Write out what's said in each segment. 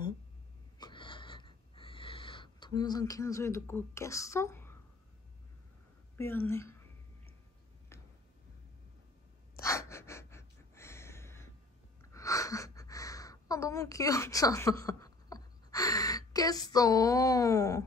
어? 동영상 키는 소리 듣고 깼어? 미안해. 아, 너무 귀엽잖아. 깼어.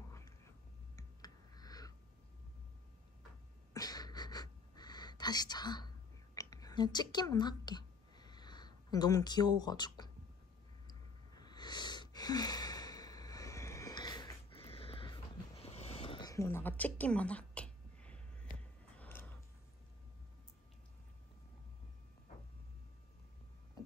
다시 자. 그냥 찍기만 할게. 너무 귀여워가지고. 누나가 찍기만 할게.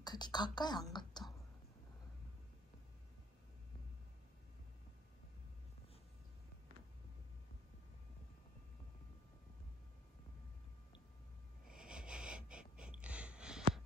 그렇게 가까이 안 갔다.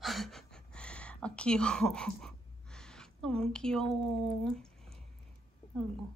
아 귀여워. 너무 귀여워. 아이고.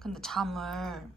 근데 잠을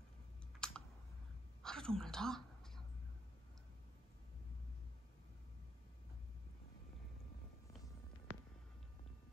하루 종일 자?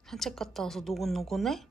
산책 갔다 와서 노곤노곤해?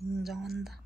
인정한다.